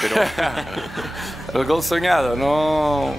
pero El gol soñado, no.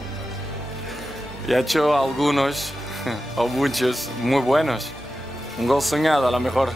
Y ha hecho algunos, o muchos, muy buenos. Un gol soñado a lo mejor.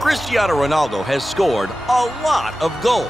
Cristiano Ronaldo has scored a lot of goals,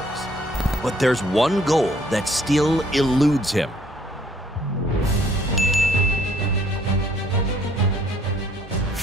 but there's one goal that still eludes him.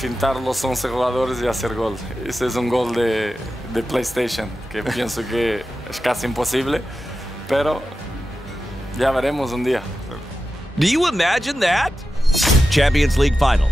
Fintar los 11 jugadores y hacer gol. Ese es un gol de, de PlayStation, que pienso que es casi imposible, pero ya veremos un día. Do you imagine that? Champions League final.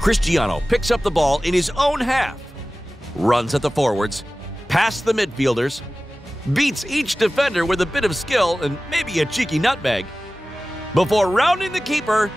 Cristiano picks up the ball in his own half, runs at the forwards, past the midfielders, beats each defender with a bit of skill and maybe a cheeky nutmeg, before rounding the keeper,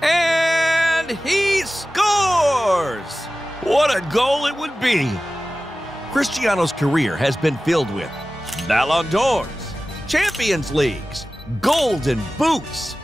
and he scores! What a goal it would be! Cristiano's career has been filled with Ballon d'Ors, Champions Leagues, Golden Boots.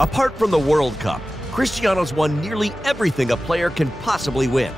Apart from the World Cup, Cristiano's won nearly everything a player can possibly win.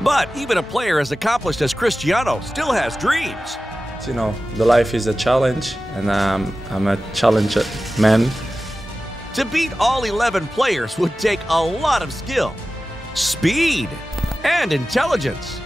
But even a player as accomplished as Cristiano still has dreams. You know, the life is a challenge, and um, I'm a challenger man. To beat all 11 players would take a lot of skill, speed, and intelligence.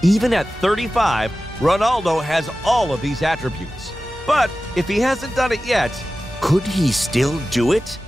Even at 35, Ronaldo has all of these attributes. But if he hasn't done it yet, could he still do it?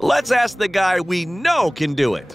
Let's ask the guy we know can do it.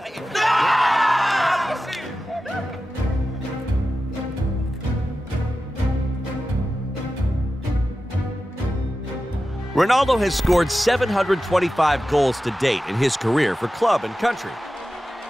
Ronaldo has scored 725 goals to date in his career for club and country.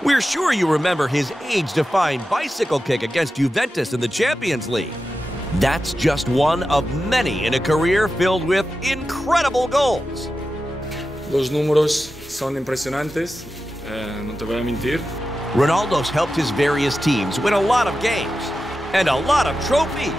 We're sure you remember his age-defying bicycle kick against Juventus in the Champions League. That's just one of many in a career filled with incredible goals. Los números son impresionantes, eh, no te voy a mentir. Ronaldo's helped his various teams win a lot of games and a lot of trophies.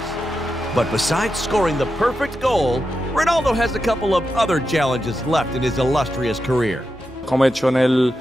But besides scoring the perfect goal, Ronaldo has a couple of other challenges left in his illustrious career. Como he hecho en el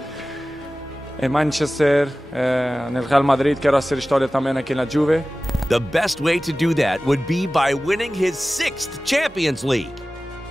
en Manchester, eh, en el Real Madrid, quiero hacer historia también aquí en la Juve. The best way to do that would be by winning his sixth Champions League.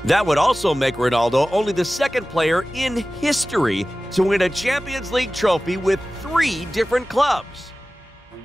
That would also make Ronaldo only the second player in history to win a Champions League trophy with three different clubs.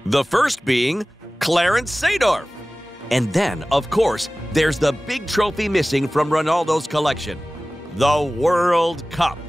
The first being Clarence Seedorf. And then, of course, there's the big trophy missing from Ronaldo's collection the World Cup.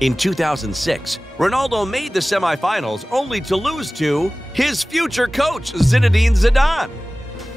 In 2006, Ronaldo made the semifinals only to lose to his future coach, Zinedine Zidane.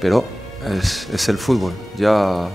Pero es, es el fútbol, ya,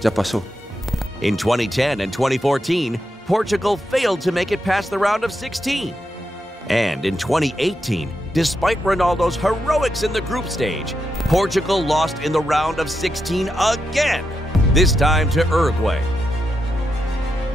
ya pasó. In 2010 and 2014, Portugal failed to make it past the round of 16. And in 2018, despite Ronaldo's heroics in the group stage, Portugal lost in the round of 16 again, this time to Uruguay.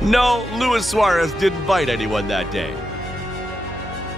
No, Luis Suarez didn't bite anyone that day.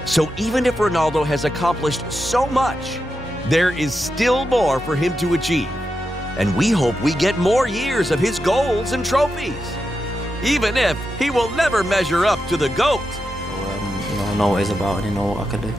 So even if Ronaldo has accomplished so much, there is still more for him to achieve. And we hope we get more years of his goals and trophies. Even if he will never measure up to the GOAT know what it's about and you know what I can do.